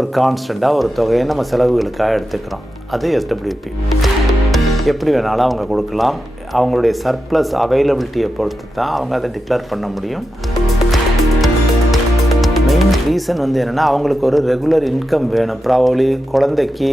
ஒரு கான்ஸ்டண்ட்டாக ஒரு தொகையை நம்ம செலவுகளுக்காக எடுத்துக்கிறோம். அது எஸ்டபிள்யூபி எப்படி வேணாலும் அவங்க கொடுக்கலாம். அவங்களுடைய சர்ப்ளஸ் அவைலபிலிட்டியை பொறுத்து தான் அவங்க அதை டிக்ளேர் பண்ண முடியும். மெயின் ரீசன் வந்து என்னென்னா அவங்களுக்கு ஒரு ரெகுலர் இன்கம் வேணும். ப்ராபப்ளி குழந்தைக்கு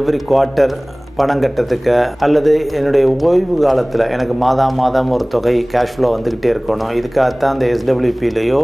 எவ்ரி குவார்ட்டர் பணம் கட்டத்துக்கு அல்லது என்னுடைய ஓய்வு காலத்தில் எனக்கு மாதம் மாதம் ஒரு தொகை கேஷ் ஃப்ளோ வந்துக்கிட்டே இருக்கணும். இதுக்காகத்தான் அந்த எஸ்டபிள்யூபிலேயோ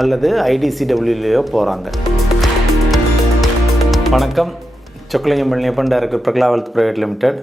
அல்லது ஐடிசிடபிள்யூலேயோ போகிறாங்க வணக்கம். Chockalingam Palaniappan director Prakala wealth private limited.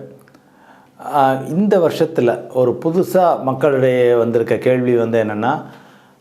இந்த வருஷத்தில் ஒரு புதுசாக மக்களிடையே வந்திருக்க கேள்வி வந்து என்னென்னா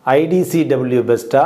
ஐடிசிடபிள்யூ பெஸ்ட்டா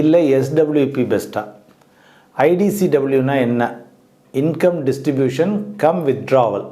இல்லை எஸ்டபிள்யூபி பெஸ்ட்டா ஐடிசிடபிள்யூனா என்ன? இன்கம் டிஸ்ட்ரிபியூஷன் கம் வித்ட்ராவல்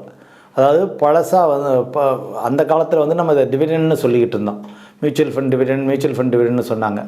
அதாவது பழசாக வந்து இப்போ அந்த காலத்தில் வந்து நம்ம இதை டிவிடெண்ட்னு சொல்லிக்கிட்டு இருந்தோம். Mutual fund dividend mutual fund டிவிடெண்ட்னு சொன்னாங்க.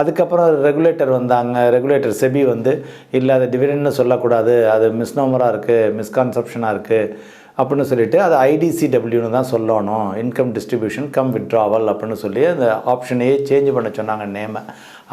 அதுக்கப்புறம் ரெகுலேட்டர் வந்தாங்க. ரெகுலேட்டர் செபி வந்து இல்லை அதை டிவிடெண்ட்னு சொல்லக்கூடாது. அது மிஸ்னோமராக இருக்குது மிஸ்கான்செப்ஷனாக இருக்குது அப்படின்னு சொல்லிட்டு அது ஐடிசிடபிள்யூன்னு தான் சொல்லணும். இன்கம் டிஸ்ட்ரிபியூஷன் கம் விட்ராவல் அப்படின்னு சொல்லி அந்த ஆப்ஷனையே சேஞ்ச் பண்ண சொன்னாங்க நேமை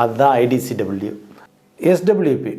அதுதான் ஐடிசிடபிள்யூ எஸ்டபிள்யூபி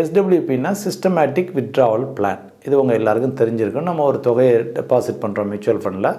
எஸ்டபிள்யூபின்னா சிஸ்டமேட்டிக் வித்ட்ராவல் பிளான் இது உங்கள் எல்லாருக்கும் தெரிஞ்சிருக்கும். நம்ம ஒரு தொகையை டெபாசிட் பண்ணுறோம் மியூச்சுவல் ஃபண்டில்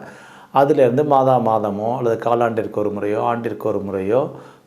அதுலேருந்து மாதா மாதமோ அல்லது காலாண்டிற்கு ஒரு முறையோ ஆண்டிற்கு ஒரு முறையோ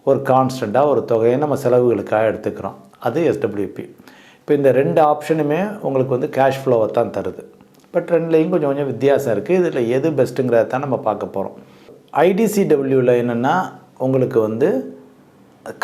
ஒரு கான்ஸ்டண்ட்டாக ஒரு தொகையை நம்ம செலவுகளுக்காக எடுத்துக்கிறோம். அது எஸ்டபிள்யூபி இப்போ இந்த ரெண்டு ஆப்ஷனுமே உங்களுக்கு வந்து கேஷ் ஃப்ளோவை தான் தருது. பட் ரெண்டுலேயும் கொஞ்சம் கொஞ்சம் வித்தியாசம் இருக்குது இதில் எது பெஸ்ட்டுங்கிறத தான் நம்ம பார்க்க போகிறோம் ஐடிசிடபிள்யூவில் என்னென்னா உங்களுக்கு வந்து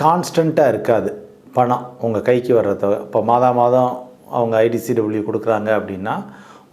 கான்ஸ்டண்ட்டாக இருக்காது பணம். உங்கள் கைக்கு வர்ற தொகை. இப்போ மாதா மாதம் அவங்க ஐடிசிடபிள்யூ கொடுக்குறாங்க அப்படின்னா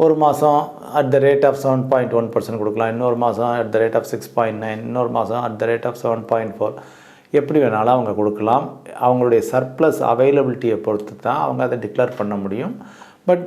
ஒரு மாதம் at the rate of seven point one percent கொடுக்கலாம். இன்னொரு மாதம் at the rate of six point nine இன்னொரு மாதம் at the rate of seven point four எப்படி வேணாலும் அவங்க கொடுக்கலாம். அவங்களுடைய சர்ப்ளஸ் அவைலபிலிட்டியை பொறுத்து தான் அவங்க அதை டிக்ளேர் பண்ண முடியும். பட்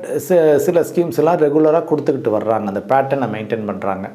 சில ஸ்கீம்ஸ் எல்லாம் ரெகுலராக கொடுத்துக்கிட்டு வர்றாங்க. அந்த பேட்டர்னை மெயின்டைன் பண்ணுறாங்க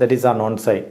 that is on one side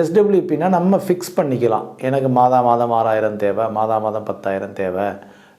எஸ்டபிள்யூபின்னா நம்ம ஃபிக்ஸ் பண்ணிக்கலாம். எனக்கு மாதா மாதம் ஆறாயிரம் தேவை மாதா மாதம் பத்தாயிரம் தேவை.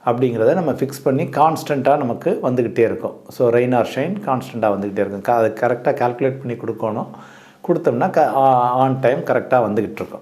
அப்படிங்கிறத நம்ம ஃபிக்ஸ் பண்ணி கான்ஸ்டண்ட்டாக நமக்கு வந்துக்கிட்டே இருக்கும். ஸோ ரெயின் ஆர் ஷைன் கான்ஸ்டண்ட்டாக வந்துக்கிட்டே இருக்கும். க- அதை கரெக்டாக கால்குலேட் பண்ணி கொடுக்கணும். கொடுத்தோம்னா க ஆன் டைம் கரெக்டாக வந்துக்கிட்டு இருக்கும்.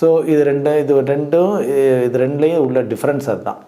ஸோ இது ரெண்டு இது ரெண்டும் இது ரெண்டுலேயும் உள்ள டிஃப்ரென்ஸ் அதுதான்.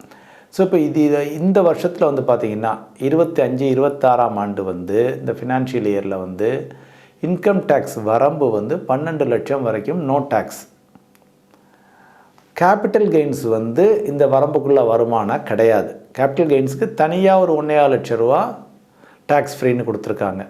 ஸோ இப்போ இது இதை- இந்த வருஷத்தில் வந்து பார்த்திங்கன்னா இருபத்தி அஞ்சு இருபத்தாறாம் ஆண்டு வந்து இந்த ஃபினான்ஷியல் இயரில் வந்து இன்கம் டேக்ஸ் வரம்பு வந்து பன்னெண்டு லட்சம் வரைக்கும் நோ டேக்ஸ் கேபிட்டல் கெயின்ஸ் வந்து இந்த வரம்புக்குள்ளே வருமானம் கிடையாது. கேபிட்டல் கெயின்ஸ்க்கு தனியாக ஒரு ஒன்றே லட்ச ரூபா டேக்ஸ் ஃப்ரீன்னு கொடுத்துருக்காங்க.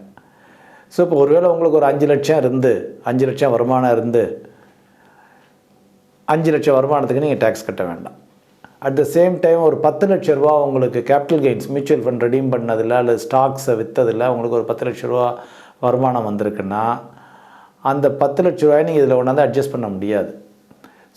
ஸோ இப்போ ஒருவேளை உங்களுக்கு ஒரு அஞ்சு லட்சம் இருந்து அஞ்சு லட்சம் வருமானம் இருந்து அஞ்சு லட்சம் வருமானத்துக்கு நீங்கள் டேக்ஸ் கட்ட வேண்டாம். அட் த சேம் டைம் ஒரு பத்து லட்ச ரூபா உங்களுக்கு capital gains mutual fund redeem பண்ணதில் அல்லது ஸ்டாக்ஸை விற்றதில் உங்களுக்கு ஒரு பத்து லட்ச ரூபா வருமானம் வந்திருக்குன்னா அந்த பத்து லட்ச ரூபாயை நீங்கள் இதில் ஒன்றாந்து அட்ஜஸ்ட் பண்ண முடியாது.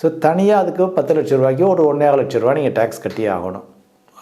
ஸோ தனியாக அதுக்கு பத்து லட்ச ரூபாய்க்கு ஒரு ஒன்றே லட்ச ரூபா நீங்கள் டேக்ஸ் கட்டி ஆகணும்.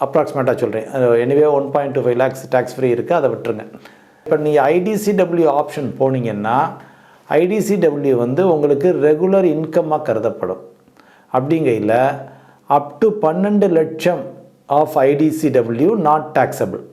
அப்ராக்சிமேட்டாக சொல்கிறேன் anyway one point two five lakhs tax free இருக்குது அதை விட்டுருங்க. இப்போ நீங்கள் ஐடிசிடபிள்யூ ஆப்ஷன் போனீங்கன்னா ஐடிசிடபிள்யூ வந்து உங்களுக்கு ரெகுலர் இன்கமாக கருதப்படும். அப்படிங்கையில் அப் டு பன்னெண்டு லட்சம் ஆஃப் ஐடிசிடபிள்யூ நாட் டேக்ஸபிள்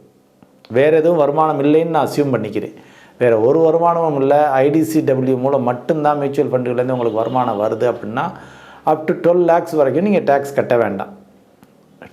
வேறு எதுவும் வருமானம் இல்லைன்னு நான் அசியூம் பண்ணிக்கிறேன். வேறு ஒரு வருமானமும் இல்லை ஐடிசிடபிள்யூ மூலம் மட்டும்தான் மியூச்சுவல் ஃபண்டுலேருந்து உங்களுக்கு வருமானம் வருது அப்படின்னா அப் டு டுவெல் லேக்ஸ் வரைக்கும் நீங்கள் டேக்ஸ் கட்ட வேண்டாம்.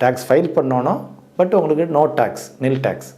டேக்ஸ் ஃபைல் பண்ணணும் பட் உங்களுக்கு no tax nil tax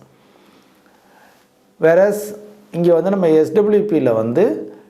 whereas இங்கே வந்து நம்ம எஸ்டபிள்யூபியில் வந்து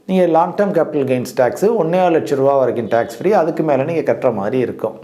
நீங்கள் long term capital gains tax ஒன்றே லட்ச ரூபா வரைக்கும் டேக்ஸ் ஃப்ரீ அதுக்கு மேலே நீங்கள் கட்டுற மாதிரி இருக்கும்.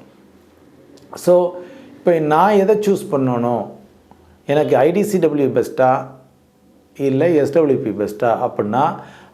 ஸோ இப்போ நான் எதை சூஸ் பண்ணணும்? எனக்கு ஐடிசிடபிள்யூ பெஸ்ட்டா இல்லை எஸ்டபிள்யூபி பெஸ்ட்டா அப்படின்னா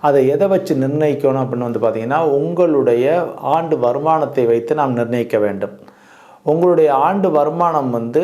அதை எதை வச்சு நிர்ணயிக்கணும் அப்படின்னு வந்து பார்த்தீங்கன்னா உங்களுடைய ஆண்டு வருமானத்தை வைத்து நாம் நிர்ணயிக்க வேண்டும். உங்களுடைய ஆண்டு வருமானம் வந்து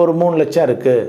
ஒரு மூணு லட்சம் இருக்குது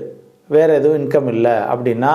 வேறு எதுவும் இன்கம் இல்லை அப்படின்னா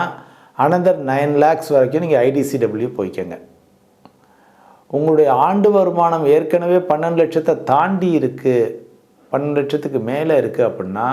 அனதர் நைன் லேக்ஸ் வரைக்கும் நீங்கள் ஐடிசிடபிள்யூ போய்க்கங்க. உங்களுடைய ஆண்டு வருமானம் ஏற்கனவே பன்னெண்டு லட்சத்தை தாண்டி இருக்குது பன்னெண்டு லட்சத்துக்கு மேலே இருக்குது அப்படின்னா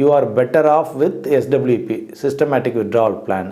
you are better off with SWP systematic withdrawal plan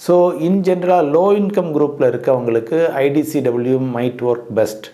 so in ஜென்ரலாக லோ இன்கம் குரூப்பில் இருக்கவங்களுக்கு IDCW might work best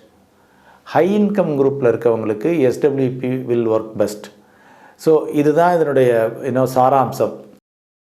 high income குரூப்பில் இருக்கவங்களுக்கு SWP will work best so இதுதான் இதனுடைய இன்னும் சாராம்சம்.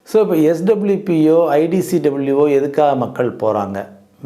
ஸோ இப்போ எஸ்டபிள்யூபியோ ஐடிசிடபிள்யூஓ எதுக்காக மக்கள் போகிறாங்க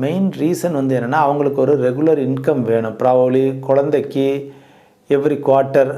மெயின் ரீசன் வந்து என்னென்னா அவங்களுக்கு ஒரு ரெகுலர் இன்கம் வேணும். ப்ராபப்ளி குழந்தைக்கு எவ்ரி குவார்ட்டர்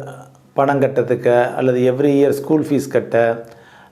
பணம் கட்டுறதுக்கு அல்லது எவ்ரி இயர் ஸ்கூல் ஃபீஸ் கட்ட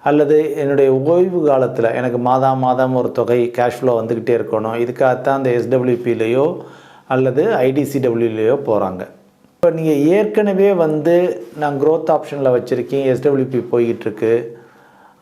அல்லது என்னுடைய ஓய்வு காலத்தில் எனக்கு மாதம் மாதம் ஒரு தொகை கேஷ் ஃப்ளோ வந்துக்கிட்டே இருக்கணும். இதுக்காகத்தான் அந்த எஸ்டபிள்யூபிலேயோ அல்லது ஐடிசிடபிள்யூலேயோ போகிறாங்க இப்போ நீங்கள் ஏற்கனவே வந்து நான் க்ரோத் ஆப்ஷனில் வச்சுருக்கேன் எஸ்டபிள்யூபி போய்கிட்டுருக்கு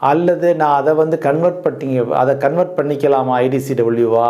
அல்லது நான் அதை வந்து கன்வெர்ட் பண்ணிங்க அதை கன்வெர்ட் பண்ணிக்கலாமா ஐடிசிடபிள்யூவா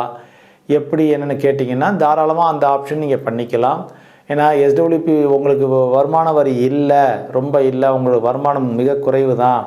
எப்படி என்னென்னு கேட்டிங்கன்னா தாராளமாக அந்த ஆப்ஷன் நீங்கள் பண்ணிக்கலாம். ஏன்னா எஸ்டபிள்யூபி உங்களுக்கு வ- வருமான வரி இல்லை ரொம்ப இல்லை உங்களுக்கு வருமானம் மிக குறைவு தான்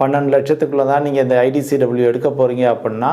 பன்னெண்டு லட்சத்துக்குள்ளே தான் நீங்கள் இந்த ஐடிசிடபிள்யூ எடுக்க போகிறீங்க அப்படின்னா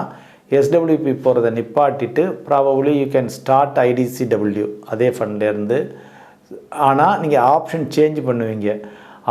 எஸ்டபிள்யூபி போகிறத நிப்பாட்டிட்டு probably you can start IDCW அதே ஃபண்ட்லேருந்து ஆனால் நீங்கள் ஆப்ஷன் சேஞ்ச் பண்ணுவீங்க.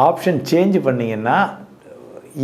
ஆப்ஷன் சேஞ்ச் பண்ணிங்கன்னா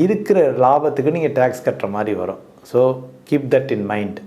இருக்கிற லாபத்துக்கு நீங்கள் டேக்ஸ் கட்டுற மாதிரி வரும். So keep that in mind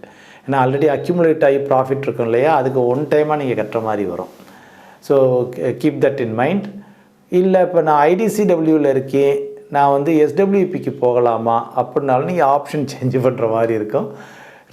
ஏன்னா ஆல்ரெடி அக்யூமுலேட் ஆகி ப்ராஃபிட் இருக்கும் இல்லையா? அதுக்கு ஒன் டைமாக நீங்கள் கட்டுற மாதிரி வரும். So keep that in mind இல்லை இப்போ நான் ஐடிசிடபிள்யூவில் இருக்கேன். நான் வந்து எஸ்டபிள்யூபிக்கு போகலாமா அப்படின்னாலும் நீங்கள் ஆப்ஷன் சேஞ்ச் பண்ணுற மாதிரி இருக்கும்.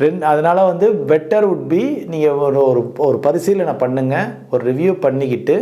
ரெண்டு அதனால் வந்து பெட்டர் உட் பி நீங்கள் ஒரு ஒரு ஒரு பரிசீலனை பண்ணுங்கள் ஒரு ரிவ்யூ பண்ணிக்கிட்டு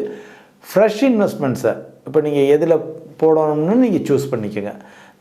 ஃப்ரெஷ் இன்வெஸ்ட்மெண்ட்ஸை இப்போ நீங்கள் எதில் போடணும்னு நீங்கள் சூஸ் பண்ணிக்கோங்க.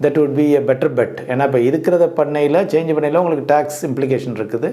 That would be a better bet ஏன்னா இப்போ இருக்கிறத பண்ணையில் சேஞ்ச் பண்ணையில் உங்களுக்கு டேக்ஸ் இம்ப்ளிகேஷன் இருக்குது.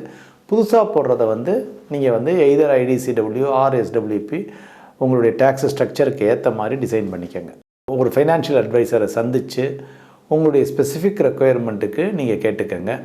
புதுசாக போடுறத வந்து நீங்கள் வந்து எய்தர் ஐடிசிடபிள்யூ ஆர் எஸ்டபிள்யூபி உங்களுடைய டேக்ஸ் ஸ்ட்ரக்சருக்கு ஏற்ற மாதிரி டிசைன் பண்ணிக்கோங்க. ஒரு ஃபைனான்ஷியல் அட்வைசரை சந்தித்து உங்களுடைய ஸ்பெசிஃபிக் ரெக்குயர்மெண்ட்டுக்கு நீங்கள் கேட்டுக்கோங்க.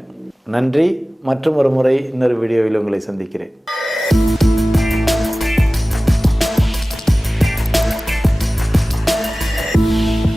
நன்றி. மற்றும் ஒரு முறை இன்னொரு வீடியோவில் உங்களை சந்திக்கிறேன்.